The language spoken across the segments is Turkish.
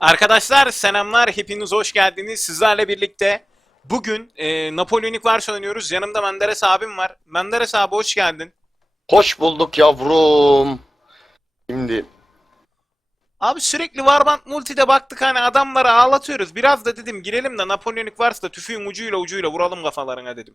Arkadaşlar selamlar, hepiniz hoş geldiniz. Sizlerle birlikte bugün e, Napolyonik Vars oynuyoruz. Yanımda Menderes abim var. Menderes abi hoş geldin. Hoş bulduk yavrum. Şimdi Abi sürekli Warband Multi'de baktık hani adamları ağlatıyoruz. Biraz da dedim girelim de Napolyonik Vars'ta tüfeğin ucuyla ucuyla vuralım kafalarına dedim.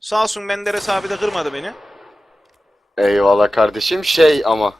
Sağ olsun Menderes abi de kırmadı beni. eyvallah kardeşim şey ama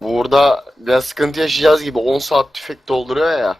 burada biraz sıkıntı yaşayacağız gibi 10 saat tüfek dolduruyor ya.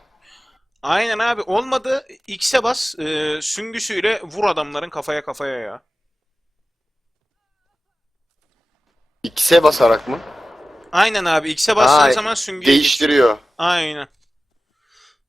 Aynen abi olmadı X'e bas e, süngüsüyle vur adamların kafaya kafaya ya. X'e basarak mı? Aynen abi X'e bastığın Ha, zaman süngüye geç. Değiştiriyor. Aynen.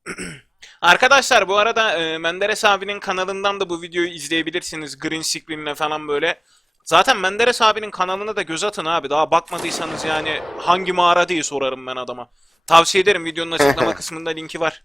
Arkadaşlar bu arada e, Menderes abinin kanalından da bu videoyu izleyebilirsiniz. Green screen'le falan böyle. Zaten Menderes abinin kanalına da göz atın abi. Daha bakmadıysanız yani hangi mağara diye sorarım ben adama. Tavsiye ederim videonun açıklama kısmında linki var.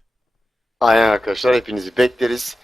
Aynen arkadaşlar hepinizi bekleriz.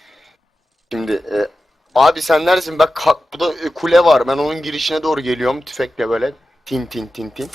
Şimdi e, abi sen neredesin? Bak ka- bu da e, kule var. Ben onun girişine doğru geliyorum tüfekle böyle tin tin tin tin.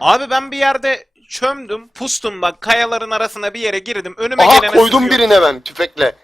Abi ben bir yerde çömdüm, pustum bak kayaların arasına bir yere girdim. Önüme Aha gelene koydum sıkıyorum. birine ben tüfekle.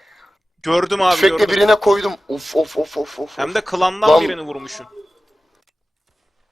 Gördüm abi Tüfekle gördüm. birine koydum. Of of of of of. Hem de klandan Lan- birini vurmuşsun.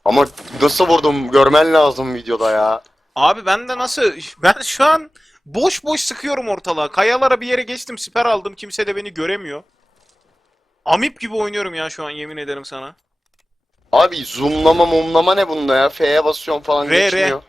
Ama nasıl vurdum görmen lazım videoda ya. Abi ben de nasıl... Ben şu an boş boş sıkıyorum ortalığa. Kayalara bir yere geçtim, siper aldım. Kimse de beni göremiyor. Amip gibi oynuyorum ya şu an yemin ederim sana. Abi zoomlama mumlama ne bunda ya? F'ye basıyorum falan R, R. geçmiyor.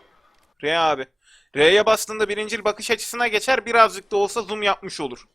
R abi. R'ye bastığında birincil bakış açısına geçer. Birazcık da olsa zoom yapmış olur.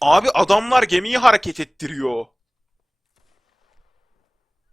Abi adamlar gemiyi hareket ettiriyor.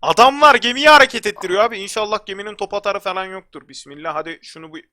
Adamlar gemiyi hareket ettiriyor abi. İnşallah geminin top atarı falan yoktur. Bismillah hadi şunu bir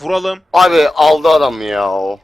vuralım. Abi aldı adam ya o.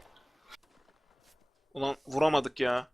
Ulan vuramadık ya.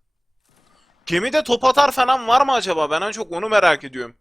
Gemide top atar falan var mı acaba? Ben en çok onu merak ediyorum.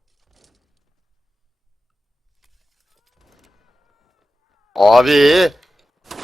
Abi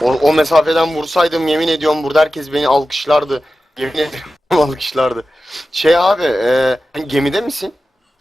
o, o mesafeden vursaydım yemin ediyorum burada herkes beni alkışlardı. Yemin ediyorum alkışlardı. Şey abi e, gemide misin?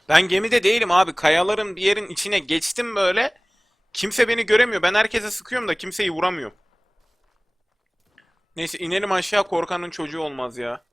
Ben gemide değilim abi. Kayaların bir yerin içine geçtim böyle. Kimse beni göremiyor. Ben herkese sıkıyorum da kimseyi vuramıyorum. Neyse inelim aşağı korkanın çocuğu olmaz ya.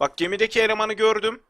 Bak gemideki elemanı gördüm.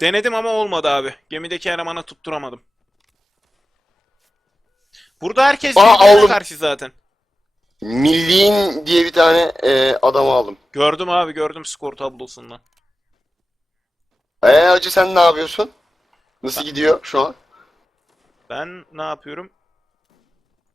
Denedim ama olmadı abi. Gemideki elemanı tutturamadım. Burada herkes Aa, birbirine aldım. karşı zaten. Milliğin diye bir tane e, adamı aldım. Gördüm abi gördüm skor tablosundan. Eee hacı sen ne yapıyorsun? Nasıl gidiyor şu an? Ben ne yapıyorum?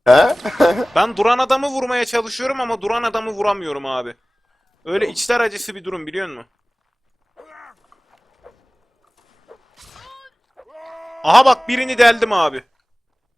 He? Ben duran adamı vurmaya çalışıyorum ama duran adamı vuramıyorum abi. Öyle içler acısı bir durum biliyor musun? Aha bak birini deldim abi.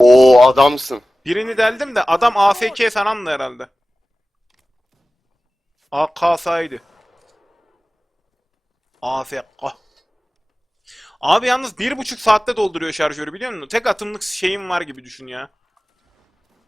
Oo adamsın. Birini deldim de adam AFK da herhalde. AK'saydı. AFK. Abi yalnız bir buçuk saatte dolduruyor şarjörü biliyor musun? Tek atımlık şeyim var gibi düşün ya.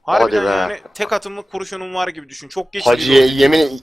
Harbiden Hadi be. yani tek atımlık kurşunum var gibi düşün. Çok geç Hacı gidiyor. yemin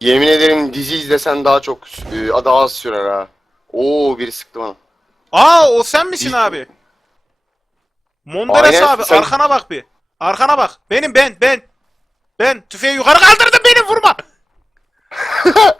yemin ederim dizi izlesen daha çok e, daha az sürer ha. Oo biri sıktı bana. Aa o sen misin abi? Monderes Aynen, abi sen- arkana bak bir. Arkana bak. Benim ben ben. Ben tüfeği yukarı kaldırdım beni vurma.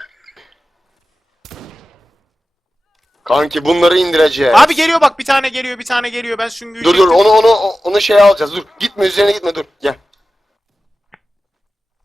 Kanki bunları indireceğiz. Abi geliyor bak bir tane geliyor bir tane geliyor. Ben süngüyü Dur dur çektim. onu onu onu şey alacağız. Dur. Gitme üzerine gitme dur. Gel.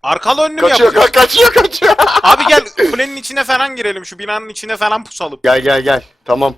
Arkalı önlü mü Kaçıyor yapacağız? ka- kaçıyor kaçıyor. Abi gel kulenin içine falan girelim. Şu binanın içine falan pusalım. gel gel gel. Tamam.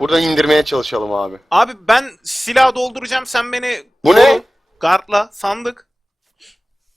Buradan indirmeye çalışalım abi. Abi ben silah dolduracağım. Sen beni Bu ne? Guardla sandık.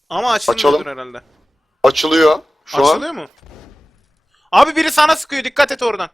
Ama açılmıyordur herhalde. Açılıyor. Şu an. Açılıyor mu? Abi biri sana sıkıyor. Dikkat et oradan.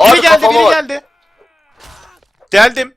Biri Abi geldi, kafama biri bak. geldi. Deldim.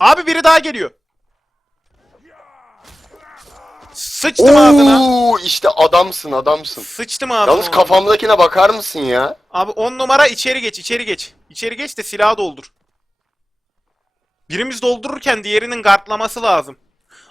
Abi biri daha geliyor. Sıçtım ağzına. Oo işte adamsın adamsın. Sıçtım ağzına. Yalnız kafamdakine bakar mısın ya? Abi 10 numara içeri geç, içeri geç. İçeri geç de silahı doldur. Birimiz doldururken diğerinin gardlaması lazım.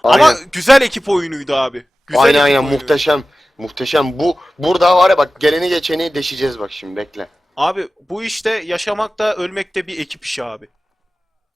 Aynen. Ama güzel ekip oyunuydu abi. Güzel aynen aynen oyunuydu. muhteşem. Muhteşem. Bu burada var ya bak geleni geçeni deşeceğiz bak şimdi bekle. Abi bu işte yaşamak da ölmek de bir ekip işi abi.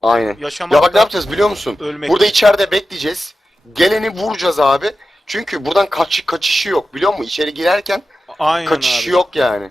Aynen. Yaşamak Ya bak ne yapacağız biliyor musun? ölmek. Burada içeride bekleyeceğiz. Geleni vuracağız abi. Çünkü buradan kaç kaçışı yok biliyor musun? İçeri girerken Aynen kaçışı abi. yok yani.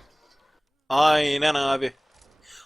Aynen abi.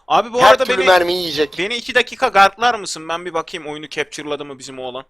Abi bu Her arada türlü beni mermiyi yiyecek. beni iki dakika guardlar mısın? Ben bir bakayım oyunu capture'ladı mı bizim oğlan.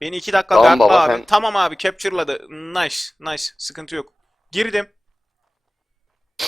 Beni iki dakika Tamam guardla baba, abi. sen- Tamam abi capture'ladı. Nice nice sıkıntı yok. Girdim.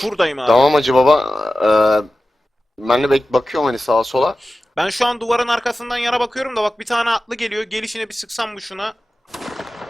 Buradayım abi. Tamam Hacı Baba. Ee, ben de bek- bakıyorum hani sağa sola. Ben şu an duvarın arkasından yana bakıyorum da bak bir tane atlı geliyor. Gelişine bir sıksam bu şuna.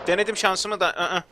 Denedim şansımı da.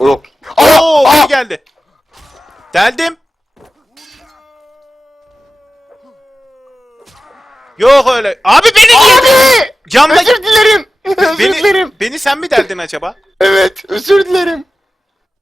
Yok. Oo, biri geldi. Deldim. Yok öyle. Abi beni. Abi! Camda Özür dilerim. özür beni, dilerim. beni sen mi deldin acaba? Evet, özür dilerim.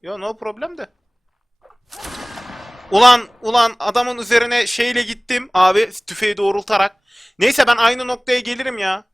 Yo no problem de. Ulan ulan adamın üzerine şeyle gittim abi tüfeği doğrultarak. Neyse ben aynı noktaya gelirim ya.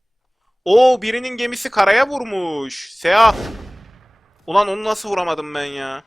Oo birinin gemisi karaya vurmuş. Seyahat. Ulan onu nasıl vuramadım ben ya?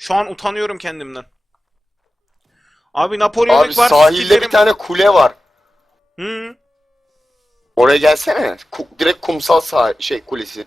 Şu an utanıyorum kendimden. Abi Napolyonik Abi var. sahilde skillerim- bir tane kule var. Hı. Oraya gelsene. Ku- direkt kumsal sahil şey kulesi.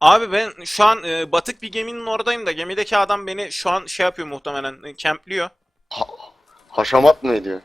Abi ben şu an e, batık bir geminin oradayım da gemideki adam beni şu an şey yapıyor muhtemelen. E, kempliyor. Ha- haşamat mı ediyor?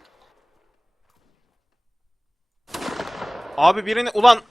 Abi birini ulan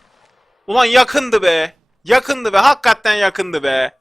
ulan yakındı be. Yakındı be. Hakikaten yakındı be.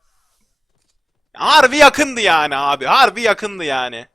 Harbi yakındı yani abi. Harbi yakındı yani.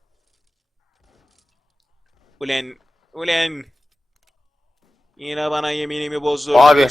Ulen ulen. Yine bana yeminimi bozdurdunuz. Abi.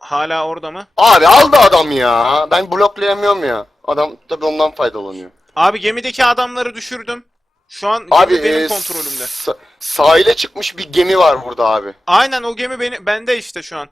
Hala orada mı? Abi aldı adam ya. Ben bloklayamıyorum ya. Adam tabii ondan faydalanıyor. Abi gemideki adamları düşürdüm. Şu an gemi Abi benim e, kontrolümde. sa- sahile çıkmış bir gemi var burada abi. Aynen o gemi beni bende işte şu an.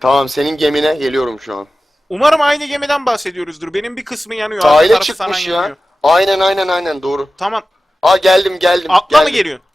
Tamam senin gemine geliyorum şu an. Umarım aynı gemiden bahsediyoruzdur. Benim bir kısmı yanıyor. arka Sahile tarafı çıkmış ya. yanıyor. Aynen aynen aynen doğru. Tamam. Aa geldim geldim. Atla mı geldim. geliyorsun?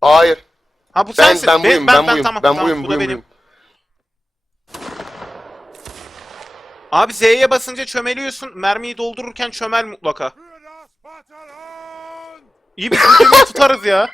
Hayır. Ha bu Ben sensin. ben buyum ben, buyum. tamam, ben tamam, buyum bu da buyum benim. buyum. Abi Z'ye basınca çömeliyorsun. Mermiyi doldururken çömel mutlaka. İyi bu gemiyi tutarız ya.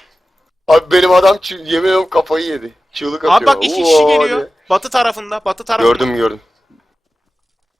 Abi benim adam çı- yemin ediyorum kafayı yedi. Çığlık atıyor. Abi bak iki kişi Oo, geliyor. diye. Batı tarafında. Batı tarafında. Gördüm gördüm.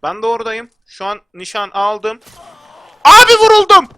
Ben de oradayım. Şu an nişan aldım. Abi vuruldum.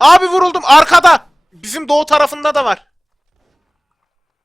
Abi vuruldum. Arkada. Bizim doğu tarafında da var.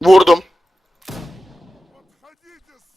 Vurdum.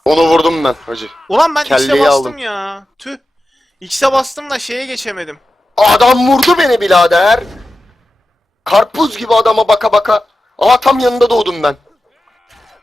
Onu vurdum ben hacı. Ulan ben X'e Kelleyi bastım aldım. ya. Tüh. X'e bastım da şeye geçemedim. Adam vurdu beni birader. Karpuz gibi adama baka baka. Aa tam yanında doğdum ben.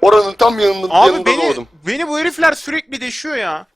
Oranın tam yanında, Abi yanında beni doğdum. beni bu herifler sürekli deşiyor ya.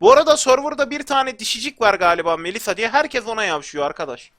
Bu arada serverda bir tane dişicik var galiba Melisa diye herkes ona yapışıyor arkadaş.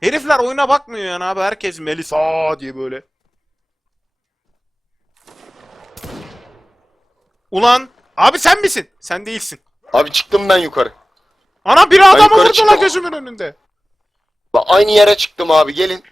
Herifler oyuna bakmıyor yani abi herkes Melisa diye böyle. Ulan abi sen misin? Sen değilsin. Abi çıktım ben yukarı. Ana biri adamı yukarı vurdu lan çıktım. gözümün önünde. Bak aynı yere çıktım abi gelin.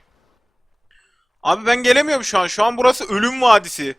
Abi ben gelemiyorum şu an. Şu an burası ölüm vadisi.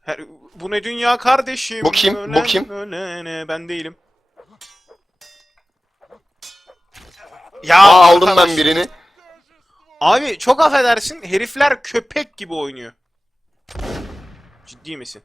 Her, bu ne dünya kardeşim? Bu kim? Bu Ölen, kim? ölene. Ben değilim. Ya Aa aldım arkadaş. ben birini. Abi çok affedersin. Herifler köpek gibi oynuyor. Ciddi misin?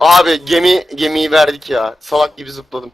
Abi gemi gemiyi verdik ya. Salak gibi zıpladım.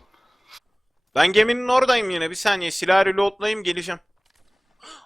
Ben geminin oradayım yine. Bir saniye silahı reloadlayayım geleceğim.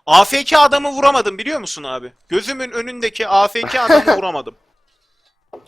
AFK adamı vuramadım biliyor musun abi? Gözümün önündeki AFK adamı vuramadım.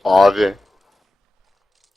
Abi.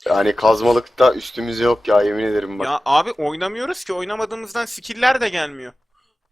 Yani kazmalıkta üstümüz yok ya yemin ederim bak. Ya abi oynamıyoruz ki. Oynamadığımızdan skill'ler de gelmiyor.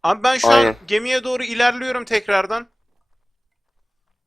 Abi ben şu Aynen. an gemiye doğru ilerliyorum tekrardan.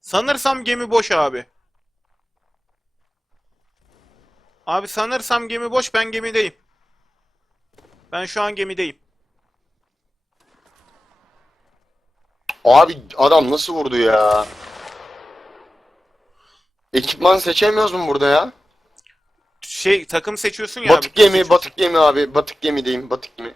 Sanırsam gemi boş abi. Abi sanırsam gemi boş ben gemideyim. Ben şu an gemideyim. Abi adam nasıl vurdu ya? Ekipman seçemiyoruz mu burada ya? Şey takım seçiyorsun ya. batık abi, gemi, seçiyorsun. batık gemi abi. Batık gemideyim, batık gemi.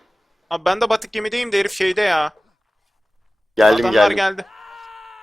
Abi ben de batık gemideyim de herif şeyde ya. Geldim Adamlar geldim. geldi.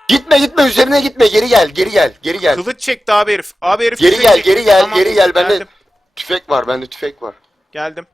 Gitme gitme üzerine gitme geri gel geri gel geri gel. Kılıç çekti abi herif. Abi herif Geri tüfek gel çekti. geri gel Tamam, geri gel bende Geldim. tüfek var bende tüfek var. geldim.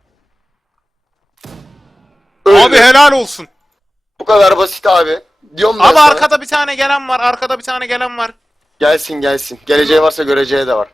Öldü. Abi helal olsun. Bu kadar basit abi. Diyorum ben Abi sana. arkada bir tane gelen var. Arkada bir tane gelen var. Gelsin gelsin. Geleceği varsa göreceği de var.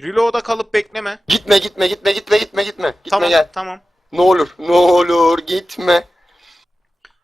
Reload'a kalıp bekleme. Gitme gitme gitme gitme gitme gitme. Gitme tamam gel. tamam. Ne olur ne olur gitme.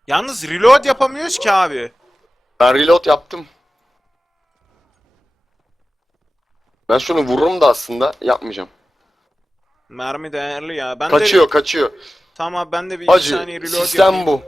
Yalnız reload yapamıyoruz ki abi. Ben reload yaptım. Ben şunu vururum da aslında yapmayacağım. Mermi değerli ya. Ben Kaçıyor de kaçıyor. Tamam ben de bir Hacı saniye reload sistem yapayım. bu.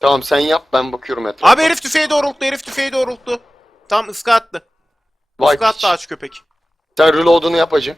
Tamam sen yap ben bakıyorum etrafa. Abi herif tüfeği doğrulttu, herif tüfeği doğrulttu. Tam ıska attı. Vay Iska piç. attı aç köpek. Sen reload'unu yap hacı.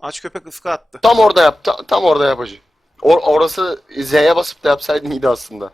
Aç köpek ıska attı. Tam orada yap. ta- tam orada yap hacı. Or orası Z'ye basıp da yapsaydın iyiydi aslında.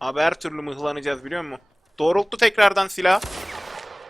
Abi her türlü mıhlanacağız biliyor musun? Doğrulttu tekrardan silah.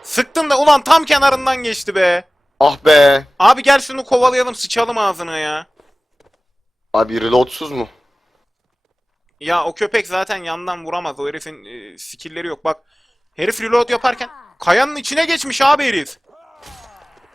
Sıktın da ulan tam kenarından geçti be. Ah be. Abi gel şunu kovalayalım sıçalım ağzına ya. Abi reloadsuz mu? Ya o köpek zaten yandan vuramaz. O herifin e, skill'leri yok. Bak herif reload yaparken kayanın içine geçmiş abi herif.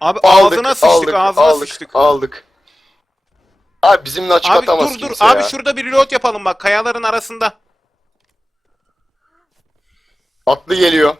Abi Aldık, ağzına sıçtık, aldık, ağzına aldık, sıçtık. aldık. Abi bizimle açık Abi atamaz dur dur. kimse Abi ya. şurada bir reload yapalım bak kayaların arasında. Atlı geliyor.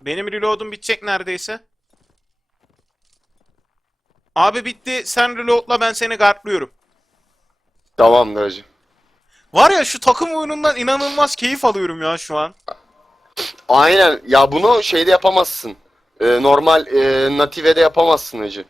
Benim reload'um bitecek neredeyse. Abi bitti. Sen reloadla ben seni guardlıyorum. Tamamdır hacı. Var ya şu takım oyunundan inanılmaz keyif alıyorum ya şu an. Aynen. Ya bunu şeyde yapamazsın. Ee, normal e, native'de yapamazsın hacı.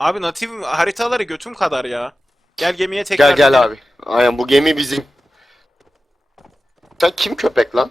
Abi natif haritaları götüm kadar ya. Gel gemiye tekrar Gel gel gidelim. abi. Aynen bu gemi bizim. Sen kim köpek lan?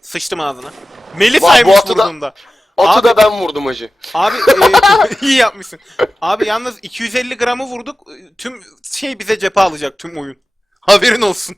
Sıçtım ağzına. Vay, Melisa'ymış bu atı da- vurduğunda. Atı Abi- da ben vurdum hacı. Abi e, iyi yapmışsın. Abi yalnız 250 gramı vurduk. Tüm şey bize cephe alacak tüm oyun. Haberin olsun.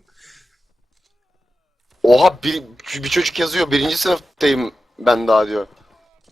Oha bir, bir çocuk yazıyor. Birinci sınıftayım ben daha diyor.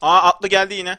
Aa atlı geldi yine.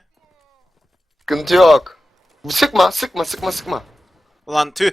Sıkıntı yok. Sıkma sıkma sıkma sıkma. Ulan tüh.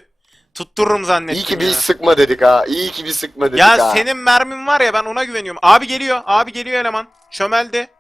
Tuttururum zannettim İyi ki ya. bir sıkma dedik ha. İyi ki bir sıkma dedik Ya ha. senin mermin var ya ben ona güveniyorum. Abi geliyor. Abi geliyor eleman. Çömeldi.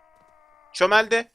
Çömeldi.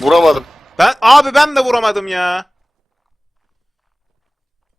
Vuramadım. Ben abi ben de vuramadım ya.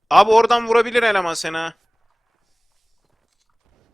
Abi oradan vurabilir eleman seni ha.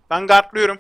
Ben guardlıyorum.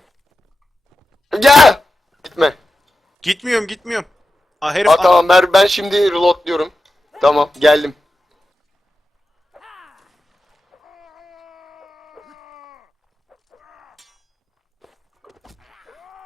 Gel. Gitme. Gitmiyorum gitmiyorum. Aa, herif Ha tamam ben, ben şimdi reload diyorum. Tamam geldim.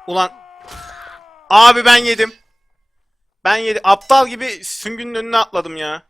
Ulan. Abi ben yedim. Ben yedim. Aptal gibi süngünün önüne atladım ya.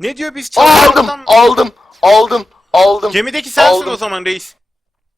Ne diyor biz Aa, aldım aldım aldım aldım. Gemideki sensin Aldım. o zaman reis.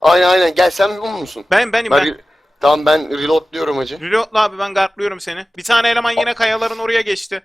Aynen aynen gel sen bu musun? Ben benim Ben, ben. tamam ben reload diyorum hacı. Reload'la abi ben guardlıyorum seni. Bir tane eleman yine kayaların oraya geçti.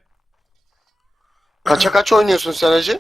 Kaça kaç oynuyorsun sen hacı?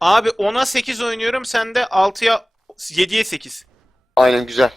Abi 10'a 8 oynuyorum. Sen de 6'ya 7'ye 8. Aynen güzel.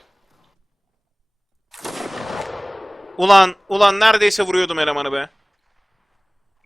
Ulan ulan neredeyse vuruyordum elemanı be.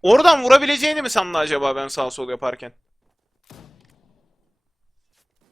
Oradan vurabileceğini mi sandı acaba ben sağ sol yaparken?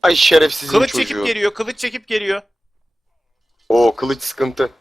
Ay şerefsizin Kılıç çocuğu. çekip geliyor, kılıç çekip geliyor. Oo kılıç sıkıntı.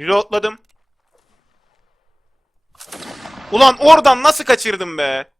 Reloadladım. Ulan oradan nasıl kaçırdım be?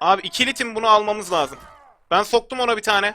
Abi ikili tim bunu almamız lazım. Ben soktum ona bir tane.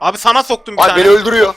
Abi sana soktum bir Ay tane. beni öldürüyor.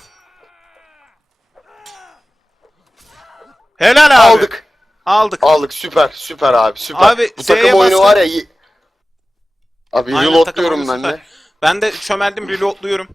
Helal abi. Aldık. Aldık. Aldık süper süper abi süper. Abi, Bu Z'ye takım oyunu bastım. var ya iyi. Abi Aynen, reload takım diyorum oyunu ben süper. de. Ben de çömeldim reloadluyorum.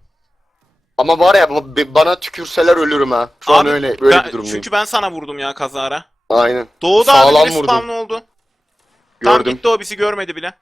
Ama var ya ba- bana tükürseler ölürüm ha. Şu an Abi, öyle böyle ben- bir durumdayım. Çünkü ben sana vurdum ya kazara. Aynen. Doğuda Sağlam abi biri vurdun. spawn oldu. Tam Gördüm. gitti o bizi görmedi bile.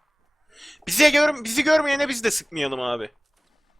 Bize gör bizi görmeyene biz de sıkmayalım abi.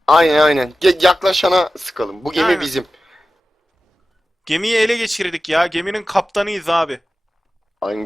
Aynen aynen. Ge- yaklaşana sıkalım. Bu gemi Aynen. bizim. Gemiyi ele geçirdik ya. Geminin kaptanıyız abi.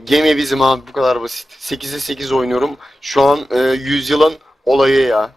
Gemi bizim abi bu kadar basit. 8'e 8 oynuyorum. Şu an e, yüzyılın olayı ya.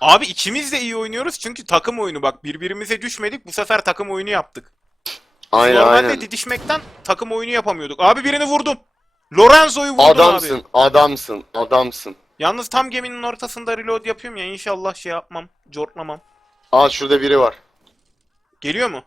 Abi ikimiz de iyi oynuyoruz çünkü takım oyunu bak birbirimize düşmedik bu sefer takım oyunu yaptık. Aynen Normalde aynen. didişmekten takım oyunu yapamıyorduk. Abi birini vurdum. Lorenzo'yu vurdum Adamsın, abi. adamsın, adamsın. Yalnız tam geminin ortasında reload yapıyorum ya inşallah şey yapmam, cortlamam. Aa şurada biri var. Geliyor mu?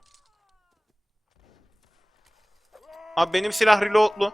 Abi benim silah reloadlu.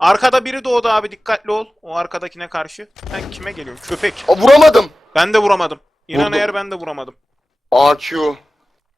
Arkada biri doğdu abi dikkatli ol. O arkadakine karşı. Ben kime geliyorum? Köpek. Aa, vuramadım. Ben de vuramadım. İnan Vurdum. eğer ben de vuramadım. AQ.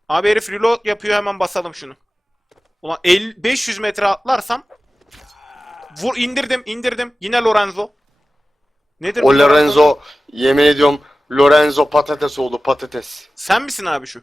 Abi herif reload yapıyor hemen basalım şunu. Ulan 50, 500 metre atlarsam Vur indirdim indirdim. Yine Lorenzo. Nedir bu O Lorenzo yemin ediyorum Lorenzo patates oldu patates. Sen misin abi şu?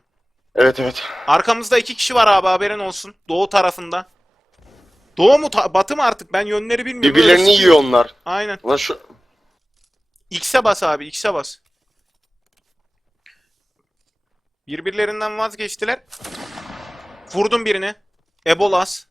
Evet evet. Arkamızda iki kişi var abi haberin olsun. Doğu tarafında. Doğu mu ta- batı mı artık ben yönleri bilmiyorum. Birbirlerini sıkıyor. yiyor onlar. Aynen. Ulan şu X'e bas abi X'e bas. Birbirlerinden vazgeçtiler. Vurdum birini. Ebolas.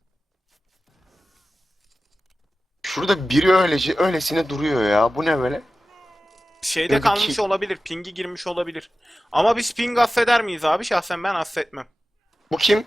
şurada biri öylece öylesine duruyor ya. Bu ne böyle? Şeyde Evet, kalmış olabilir. Ping'i girmiş olabilir. Ama biz ping affeder miyiz abi? Şahsen ben affetmem. Bu kim?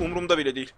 Umurumda bile değil.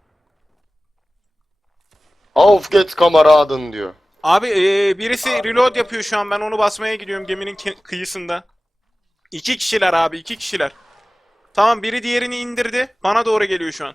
Auf geht's kamaradın diyor. Abi eee, birisi reload yapıyor şu an. Ben onu basmaya gidiyorum geminin kıyısında. İki kişiler abi, iki kişiler. Tamam biri diğerini indirdi. Bana doğru geliyor şu an.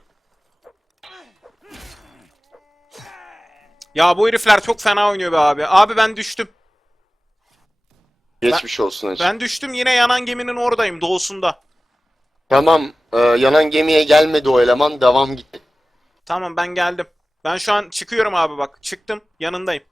Ya bu herifler çok fena oynuyor be abi. Abi ben düştüm. Geçmiş olsun hacı. Ben düştüm yine yanan geminin oradayım doğusunda. Tamam. e, yanan gemiye gelmedi o eleman. Devam gitti. Tamam ben geldim. Ben şu an çıkıyorum abi bak. Çıktım yanındayım.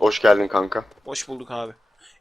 Hoş geldin kanka. Hoş bulduk abi.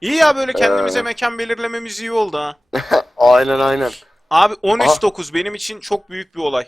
İyi ya böyle kendimize Ee. mekan belirlememiz iyi oldu ha. Aynen aynen. Abi 13-9 benim için çok büyük bir olay.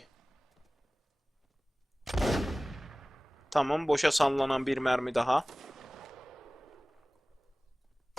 Tamam boşa sallanan bir mermi daha.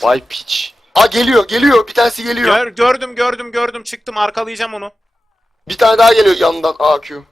Vay piç. Aa geliyor geliyor. Bir tanesi geliyor. Gör, gördüm gördüm gördüm çıktım arkalayacağım onu. Bir tane daha geliyor yandan AQ.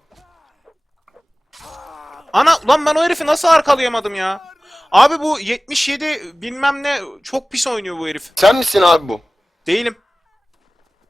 Ana ulan ben o herifi nasıl arkalayamadım ya? Abi bu 77 bilmem ne çok pis oynuyor bu herif. Sen misin abi bu? Değilim.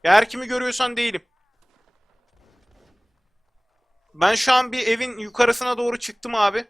Eğer kimi görüyorsan değilim. Ben şu an bir evin yukarısına doğru çıktım abi.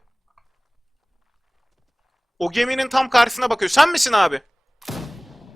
O geminin tam karşısına bakıyor. Sen misin abi?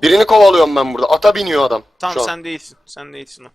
Birini kovalıyorum ben burada. Ata biniyor adam. Tamam şu an. sen değilsin. Sen değilsin o.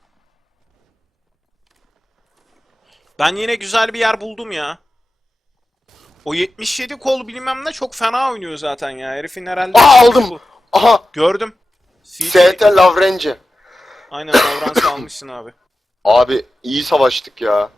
Ben yine güzel bir yer buldum ya. O 77 kol bilmem ne çok fena oynuyor zaten ya. Herifin herhalde... Aa aldım. Aha. Gördüm. ST Lavrence. Aynen davransı almışsın abi. Abi iyi savaştık ya.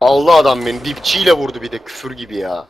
Allah adam beni dipçiyle vurdu bir de küfür gibi ya.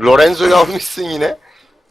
Lorenzo'yu almışsın yine.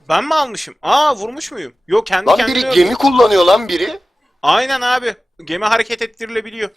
Ben mi almışım? Aa vurmuş muyum? Yok kendi Lan kendine biri öldü. gemi kullanıyor lan biri. Aynen abi. Gemi hareket ettirilebiliyor.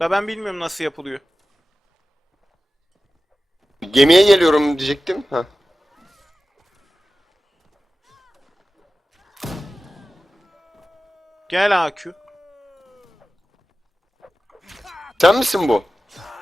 Da ben bilmiyorum nasıl yapılıyor. Gemiye geliyorum diyecektim. Heh. Gel AQ. Sen misin bu?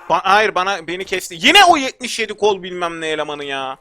Ba- Hayır bana beni kesti. Yine o 77 kol bilmem ne elemanı ya.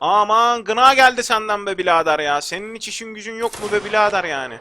Aman gına geldi senden be birader ya. Senin hiç işin gücün yok mu be birader yani.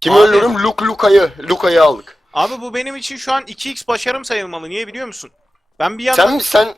Kimi Abi- öldürdüm? Luke Luka'yı. Luka'yı aldık. Abi bu benim için şu an 2x başarım sayılmalı. Niye biliyor musun? Ben bir yandan... Sen? Sen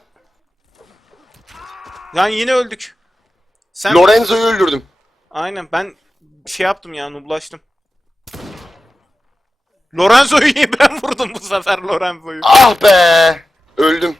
Lan yine öldük. Sen... Lorenzo'yu öldürdüm. Aynen ben şey yaptım ya nublaştım. Lorenzo'yu ben vurdum bu sefer Lorenzo'yu. Ah be! Öldüm.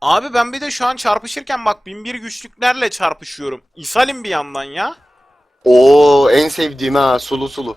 Abi ben bir de şu an çarpışırken bak binbir güçlüklerle çarpışıyorum. İsalim bir yandan ya. Oo en sevdiğim ha sulu sulu.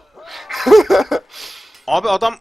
Abi adam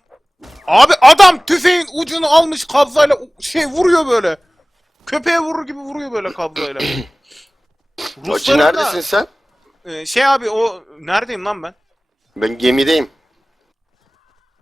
Abi adam tüfeğin ucunu almış kabzayla şey vuruyor böyle. Köpeğe vurur gibi vuruyor böyle kabzayla. Acı Rusların da- neredesin sen? e, şey abi o neredeyim lan ben? Ben gemideyim.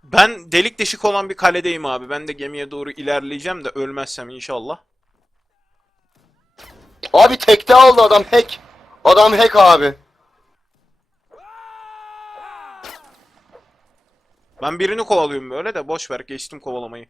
Ben delik deşik olan bir kaledeyim abi. Ben de gemiye doğru ilerleyeceğim de ölmezsem inşallah. Abi tekte aldı adam hack. Adam hack abi. Ben birini kovalıyorum böyle de boş ver geçtim kovalamayı.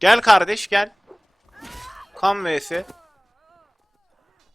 Gel kardeş gel. Kan vs.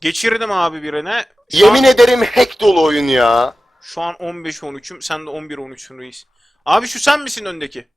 Geçirdim abi birine. Şu Yemin an, ederim hack dolu oyun ya. Şu an 15-13'üm sen de 11-13'ün reis. Abi şu sen misin öndeki?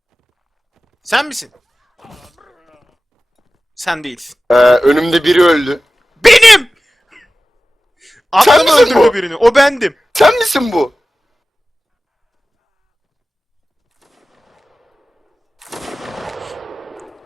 Sen misin? Sen değilsin. Ee, önümde biri öldü. Benim! Aklım öldürdü bu? birini. O bendim. Sen misin bu?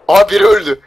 Abi biri öldü.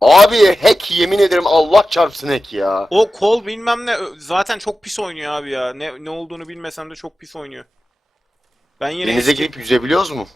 Abi hack yemin ederim Allah çarpsın hack ya. O kol bilmem ne zaten çok pis oynuyor abi ya. Ne ne olduğunu bilmesem de çok pis oynuyor. Ben yine Denize girip yüzebiliyoruz mu?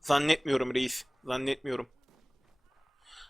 Zannetmiyorum reis. Zannetmiyorum.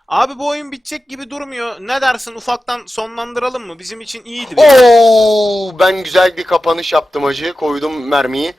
Abi bu oyun bitecek gibi durmuyor. Ne dersin ufaktan sonlandıralım mı? Bizim için iyiydi. Oo, ben güzel bir kapanış yaptım hacı. Koydum mermiyi.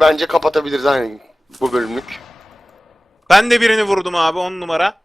Bence kapatabiliriz hani bu bölümlük. Ben de birini vurdum abi 10 numara.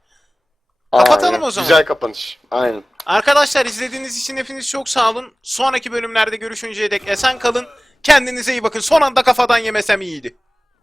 Kapatalım Aynen. o zaman. Güzel kapanış. Aynen. Arkadaşlar izlediğiniz için hepiniz çok sağ olun. Sonraki bölümlerde görüşünceye dek esen kalın. Kendinize iyi bakın. Son anda kafadan yemesem iyiydi.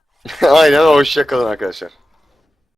Aynen hoşça kalın arkadaşlar.